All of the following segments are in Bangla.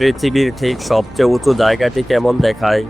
পৃথিবীর ঠিক সবচেয়ে উঁচু জায়গাটি কেমন দেখায়?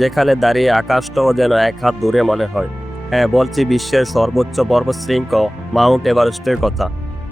যেখানে দাঁড়িয়ে আকাশটাও যেন এক হাত দূরে মনে হয়। হ্যাঁ বলছি বিশ্বের সর্বোচ্চ পর্বতশৃঙ্গ, মাউন্ট এভারেস্টের কথা।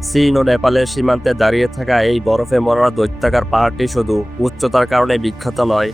চীন ও নেপালের সীমান্তে দাঁড়িয়ে থাকা এই বরফে মরা দৈত্যাকার পাহাড়টি শুধু উচ্চতার কারণে বিখ্যাত নয়,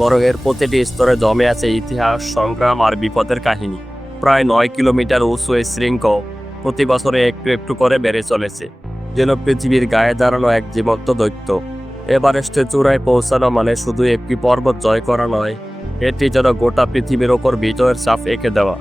বরং এর প্রতিটি স্তরে জমে আছে ইতিহাস, সংগ্রাম আর বিপদের কাহিনী। প্রায় নয় কিলোমিটার উঁচু এই শৃঙ্গ প্রতি বছরে একটু একটু করে বেড়ে চলেছে, যেন পৃথিবীর গায়ে দাঁড়ানো এক জীবন্ত দৈত্য। এভারেস্টের চূড়ায় পৌঁছানো মানে শুধু একটি পর্বত জয় করা নয়, এটি যেন গোটা পৃথিবীর ওপর বিজয়ের চাপ এঁকে দেওয়া।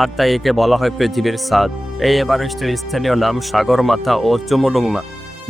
আর তাই একে বলা হয় পৃথিবীর স্বাদ। এই এভারেস্টের স্থানীয় নাম সাগর মাথা ও চুমুলুংমা।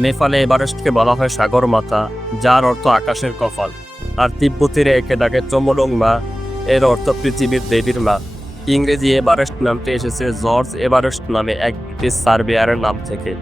নেপালে এভারেস্টকে বলা হয় সাগর মাথা যার অর্থ আকাশের কপাল। আর তিব্বতীরে একে ডাকে চমলুংমা, এর অর্থ পৃথিবীর দেবীর মা। ইংরেজি এভারেস্ট নামটি এসেছে জর্জ এভারেস্ট নামে এক ব্রিটিশ সার্ভেয়ারের নাম থেকে।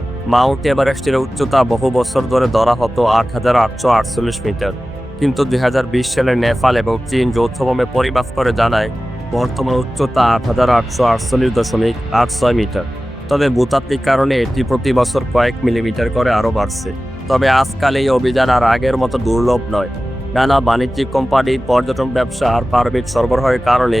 মাউন্ট এভারেস্টের উচ্চতা বহু বছর ধরে ধরা হতো আট হাজার আটশো আটচল্লিশ মিটার। কিন্তু দু হাজার বিশ সালে নেপাল এবং চীন যৌথভাবে পরিমাপ করে জানায়, বর্তমান উচ্চতা আট হাজার আটশো আটচল্লিশ দশমিক আট ছয় মিটার। তবে ভূতাত্ত্বিক কারণে এটি প্রতি বছর কয়েক মিলিমিটার করে আরও বাড়ছে। তবে আজকাল এই অভিযান আর আগের মতো দুর্লভ নয়। নানা বাণিজ্যিক কোম্পানি, পর্যটন ব্যবসা আর পারমিট সরবরাহের কারণে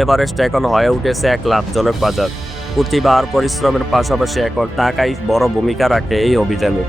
এভারেস্ট এখন হয়ে উঠেছে এক লাভজনক বাজার। প্রতিভা আর পরিশ্রমের পাশাপাশি এখন টাকাই বড় ভূমিকা রাখে এই অভিযানে।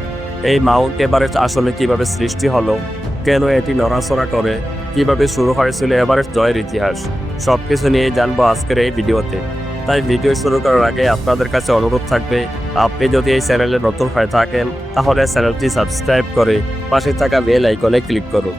এই মাউন্ট এভারেস্ট আসলে কীভাবে সৃষ্টি হলো? কেন এটি নড়াচড়া করে? কীভাবে শুরু হয়েছিল এভারেস্ট জয়ের ইতিহাস? সব কিছু নিয়ে জানব আজকের এই ভিডিওতে। তাই ভিডিও শুরু করার আগে আপনাদের কাছে অনুরোধ থাকবে, আপনি যদি এই চ্যানেলে নতুন হয়ে থাকেন, তাহলে চ্যানেলটি সাবস্ক্রাইব করে পাশে থাকা বেল আইকনে ক্লিক করুন।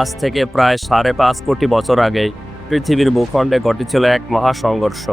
আজ থেকে প্রায় সাড়ে পাঁচ কোটি বছর আগে পৃথিবীর ভূখণ্ডে ঘটেছিল এক মহাসংঘর্ষ।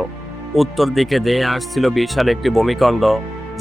উত্তর দিকে দেয়ে আসছিল বিশাল একটি ভূমিখণ্ড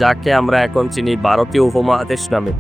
যাকে আমরা এখন চিনি ভারতীয় উপমহাদেশ নামে।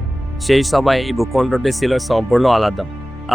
সেই সময় এই ভূখণ্ডটি ছিল সম্পূর্ণ আলাদা,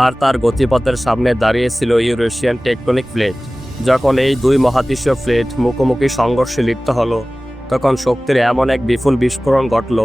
আর তার গতিপথের সামনে দাঁড়িয়েছিল ইউরেশিয়ান টেকটনিক প্লেট যখন এই দুই মহাদেশীয় প্লেট মুখোমুখি সংঘর্ষে লিপ্ত হলো, তখন শক্তির এমন এক বিপুল বিস্ফোরণ ঘটল,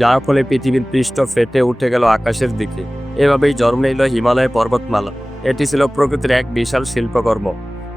যার ফলে পৃথিবীর পৃষ্ঠ ফেটে উঠে গেল আকাশের দিকে। এভাবেই জন্ম নিল হিমালয় পর্বতমালা। এটি ছিল প্রকৃতির এক বিশাল শিল্পকর্ম।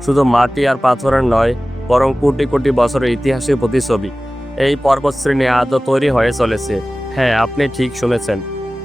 শুধু মাটি আর পাথরের নয়, বরং কোটি কোটি বছরের ইতিহাসের প্রতিছবি এই পর্বতশ্রেণী আজও তৈরি হয়ে চলেছে। হ্যাঁ আপনি ঠিক শুনেছেন।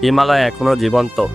হিমালয় এখনও জীবন্ত।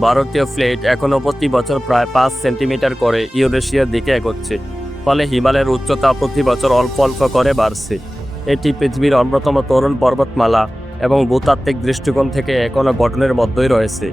ভারতীয় ফ্লেট এখনও প্রতি বছর প্রায় পাঁচ সেন্টিমিটার করে ইউরেশিয়ার দিকে এগোচ্ছে। ফলে হিমালয়ের উচ্চতা প্রতি বছর অল্প অল্প করে বাড়ছে। এটি পৃথিবীর অন্যতম তরুণ পর্বতমালা এবং ভূতাত্ত্বিক দৃষ্টিকোণ থেকে এখনও গঠনের মধ্যেই রয়েছে।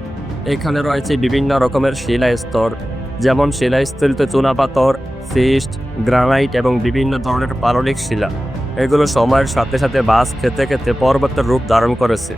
এখানে রয়েছে বিভিন্ন রকমের শিলা স্তর, যেমন শিলাস্তরিত চুনাপাথর সিস্ট গ্রানাইট এবং বিভিন্ন ধরনের পাললিক শিলা। এগুলো সময়ের সাথে সাথে বাস খেতে খেতে পর্বতের রূপ ধারণ করেছে।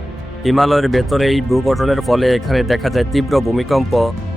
হিমালয়ের ভেতরে এই ভূগঠনের ফলে এখানে দেখা যায় তীব্র ভূমিকম্প,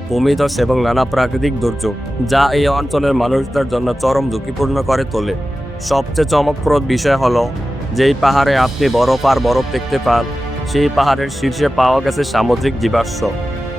ভূমিধস এবং নানা প্রাকৃতিক দুর্যোগ, যা এই অঞ্চলের মানুষদের জন্য চরম ঝুঁকিপূর্ণ করে তোলে। সবচেয়ে চমকপ্রদ বিষয় হলো, যেই পাহাড়ে আপনি বরফ আর বরফ দেখতে পান, সেই পাহাড়ের শীর্ষে পাওয়া গেছে সামুদ্রিক জীবাশ্ম।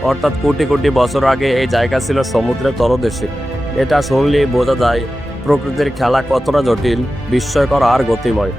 অর্থাৎ কোটি কোটি বছর আগে এই জায়গা ছিল সমুদ্রের তলদেশে। এটা শুনলেই বোঝা যায় প্রকৃতির খেলা কতটা জটিল, বিস্ময়কর আর গতিময়।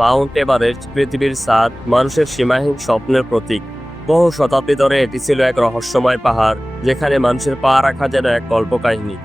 মাউন্ট এভারেস্ট পৃথিবীর সাত মানুষের সীমাহীন স্বপ্নের প্রতীক। বহু শতাব্দী ধরে এটি ছিল এক রহস্যময় পাহাড়, যেখানে মানুষের পা রাখা যেন এক কল্পকাহিনী।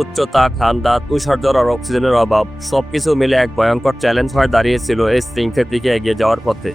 উচ্চতা ঠান্ডা তুষারঝড় আর অক্সিজেনের অভাব, সবকিছু মিলে এক ভয়ঙ্কর চ্যালেঞ্জ হয়ে দাঁড়িয়েছিল এই শৃঙ্খের দিকে এগিয়ে যাওয়ার পথে।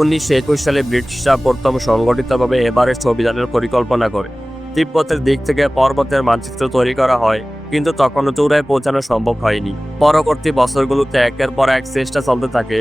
উনিশশো একুশ সালে ব্রিটিশরা প্রথম সংগঠিতভাবে এভারেস্ট অভিযানের পরিকল্পনা করে। তিব্বতের দিক থেকে পর্বতের মানচিত্র তৈরি করা হয়, কিন্তু তখনও চূড়ায় পৌঁছানো সম্ভব হয়নি। পরবর্তী বছরগুলোতে একের পর এক চেষ্টা চলতে থাকে।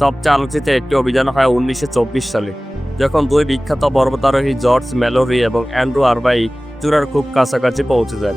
সবচেয়ে আলোচিত একটি অভিযান হয় উনিশশো চব্বিশ সালে, যখন দুই বিখ্যাত পর্বতারোহী জর্জ মেলোরি এবং অ্যান্ড্রু আরবাই চূড়ার খুব কাছাকাছি পৌঁছে যান,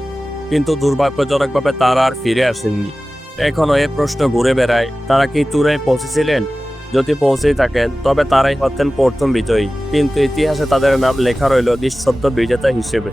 কিন্তু দুর্ভাগ্যজনকভাবে তারা আর ফিরে আসেননি। এখনও এ প্রশ্ন ঘুরে বেড়ায়, তারা কি চূড়ায় পৌঁছেছিলেন? যদি পৌঁছেই থাকেন, তবে তারাই হতেন প্রথম বিজয়ী। কিন্তু ইতিহাসে তাদের নাম লেখা রইল নিঃশব্দ বিজেতা হিসেবে।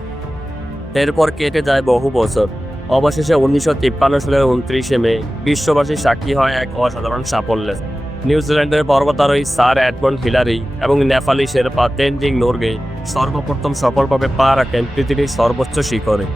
এরপর কেটে যায় বহু বছর। অবশেষে উনিশশো তিপ্পান্ন সালের উনত্রিশে মে, বিশ্ববাসী সাক্ষী হয় এক অসাধারণ সাফল্যের নিউজিল্যান্ডের পর্বতারোহী স্যার অ্যাডমন্ড হিলারি এবং নেপালি শেরপা তেনজিং নোরগে সর্বপ্রথম সফলভাবে পা রাখেন পৃথিবীর সর্বোচ্চ শিখরে।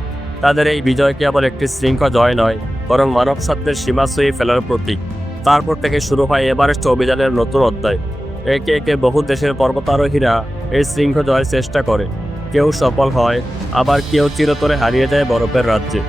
তাদের এই বিজয় কেবল একটি শৃঙ্খল জয় নয়, বরং মানব সত্ত্বের সীমা ছুঁয়ে ফেলার প্রতীক। তারপর থেকে শুরু হয় এভারেস্ট অভিযানের নতুন অধ্যায়। একে একে বহু দেশের পর্বতারোহীরা এই শৃঙ্খ জয়ের চেষ্টা করে। কেউ সফল হয়, আবার কেউ চিরতরে হারিয়ে যায় বরফের রাজ্যে।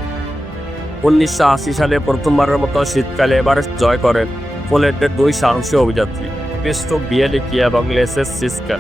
উনিশশো আশি সালে প্রথমবারের মতো শীতকালে এভারেস্ট জয় করেন পোল্যান্ডের দুই সাহসী অভিযাত্রী ক্রিস্টো বিয়েলিকি এবং লেসেস সিস্কার।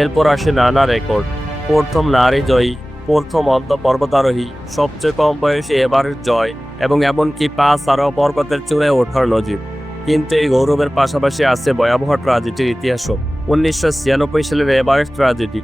এরপর আসে নানা রেকর্ড। প্রথম নারী জয়ী, প্রথম অন্ত পর্বতারোহী, সবচেয়ে কম বয়সে এবারের জয় এবং এমনকি পাঁচ আরও পর্বতের চূড়ায় ওঠার নজির। কিন্তু এই গৌরবের পাশাপাশি আছে ভয়াবহ ট্রাজেডির ইতিহাসও। উনিশশো ছিয়ানব্বই সালের এভারেস্ট ট্রাজেডি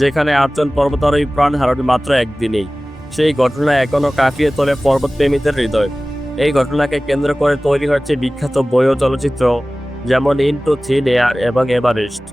যেখানে আটজন পর্বতারোহী প্রাণ হারান মাত্র একদিনেই। সেই ঘটনা এখনও কাঁপিয়ে তোলে পর্বতপ্রেমীদের হৃদয়। এই ঘটনাকে কেন্দ্র করে তৈরি হচ্ছে বিখ্যাত বই ও চলচ্চিত্র, যেমন ইনটু থিন এয়ার এবং এভারেস্ট।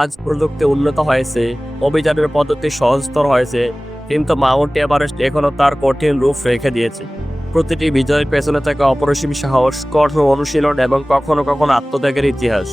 আজ প্রযুক্তি উন্নত হয়েছে, অভিযানের পদ্ধতি সহজতর হয়েছে, কিন্তু মাউন্ট এভারেস্ট এখনও তার কঠিন রূপ রেখে দিয়েছে। প্রতিটি বিজয়ের পেছনে থাকে অপরিসীম সাহস, কঠোর অনুশীলন এবং কখনো কখনো আত্মত্যাগের ইতিহাস।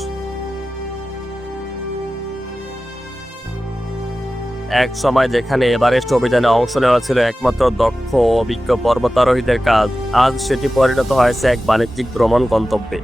এক সময় যেখানে এভারেস্ট অভিযানে অংশ নেওয়া ছিল একমাত্র দক্ষ ও অভিজ্ঞ পর্বতারোহীদের কাজ, আজ সেটি পরিণত হয়েছে এক বাণিজ্যিক ভ্রমণ গন্তব্যে।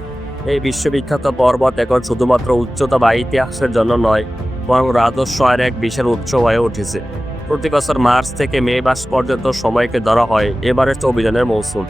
এই বিশ্ববিখ্যাত পর্বত এখন শুধুমাত্র উচ্চতা বা ইতিহাসের জন্য নয়, বরং রাজস্ব এক বিশাল উৎস হয়ে উঠেছে। প্রতি বছর মার্চ থেকে মে মাস পর্যন্ত সময়কে ধরা হয় এভারেস্ট অভিযানের মৌসুম।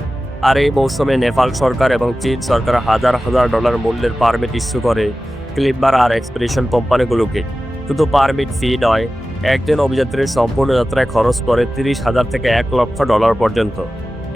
আর এই মৌসুমে নেপাল সরকার এবং চীন সরকার হাজার হাজার ডলার মূল্যের পারমিট ইস্যু করে ক্লিপবার আর এক্সপিডিশন কোম্পানিগুলোকে। শুধু পারমিট ফি নয় একজন অভিযাত্রীর সম্পূর্ণ যাত্রায় খরচ করে তিরিশ হাজার থেকে এক লক্ষ ডলার পর্যন্ত।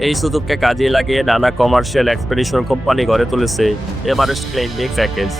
এই সুযোগকে কাজে লাগিয়ে নানা কমার্শিয়াল এক্সপিডিশন কোম্পানি গড়ে তুলেছে এভারেস্ট ক্লাইম্বিং প্যাকেজ।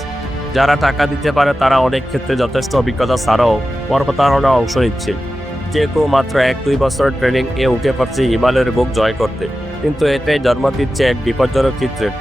যারা টাকা দিতে পারে, তারা অনেক ক্ষেত্রে যথেষ্ট অভিজ্ঞতা ছাড়াও পর্বতারোহণে অংশ নিচ্ছে। যে মাত্র এক দুই বছরের ট্রেনিং এ উঠে পারছে হিমালয়ের বুক জয় করতে। কিন্তু এটাই জন্ম দিচ্ছে এক বিপজ্জনক চিত্রের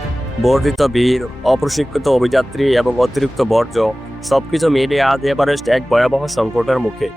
বর্ধিত বীর, অপ্রশিক্ষিত অভিযাত্রী এবং অতিরিক্ত বর্জ্য সবকিছু মিলিয়ে আজ এভারেস্ট এক ভয়াবহ সংকটের মুখে।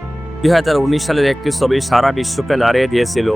দুই হাজার উনিশ সালের একটি ছবি সারা বিশ্বকে নাড়িয়ে দিয়েছিল,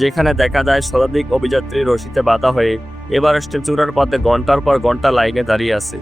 যেখানে দেখা যায় শতাধিক অভিযাত্রী রশিতে বাধা হয়ে এভারেস্টের চূড়ার পথে ঘণ্টার পর ঘণ্টা লাইনে দাঁড়িয়ে আছে।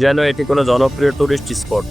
যেন এটি কোনো জনপ্রিয় টুরিস্ট স্পট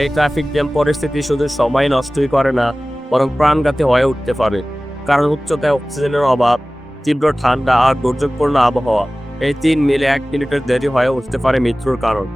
এই ট্রাফিক জ্যাম পরিস্থিতি শুধু সময় নষ্টই করে না বরং প্রাণঘাতী হয়ে উঠতে পারে। কারণ উচ্চতায় অক্সিজেনের অভাব, তীব্র ঠান্ডা আর দুর্যোগপূর্ণ আবহাওয়া, এই তিন মিলে এক মিনিটের দেরি হয়ে উঠতে পারে মৃত্যুর কারণ।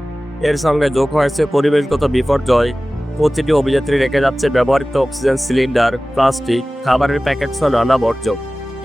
এর সঙ্গে যোগ হয়েছে পরিবেশগত বিপর্যয়, প্রতিটি অভিযাত্রী রেখে যাচ্ছে ব্যবহৃত অক্সিজেন সিলিন্ডার, প্লাস্টিক, খাবারের প্যাকেট সহ নানা বর্জ্য।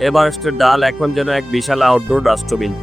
এভারেস্টের ডাল এখন যেন এক বিশাল আউটডোর ডাস্টবিন।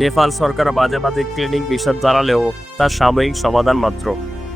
নেপাল সরকার মাঝে মাঝে ক্লিনিং বিষয় জানালেও তার সাময়িক সমাধান মাত্র।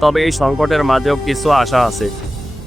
তবে এই সংকটের মাঝেও কিছু আশা আছে।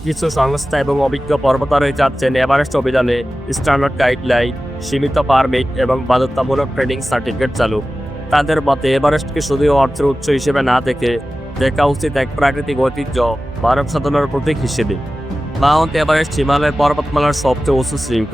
কিছু সংস্থা এবং অভিজ্ঞ পর্বতারোহী চাচ্ছেন এভারেস্ট অভিযানে স্ট্যান্ডার্ড গাইডলাইন, সীমিত পারমিট এবং বাধ্যতামূলক ট্রেনিং সার্টিফিকেট চালু। তাদের মতে, এভারেস্টকে শুধু অর্থের উৎস হিসেবে না দেখে দেখা উচিত এক প্রাকৃতিক ঐতিহ্য মানব সাধনার প্রতীক হিসেবে। মাউন্ট এভারেস্ট হিমালয় পর্বতমালার সবচেয়ে উঁচু শৃঙ্গ।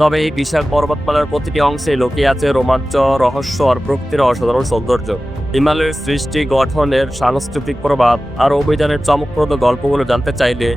তবে এই বিশাল পর্বতমালার প্রতিটি অংশে লুকিয়ে আছে রোমাঞ্চ, রহস্য আর প্রকৃতির অসাধারণ সৌন্দর্য। হিমালয়ের সৃষ্টি, গঠনের সাংস্কৃতিক প্রভাব আর অভিযানের চমকপ্রদ গল্পগুলো জানতে চাইলে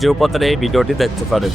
যে উপাত্রে এই ভিডিওটি দেখতে পারেন।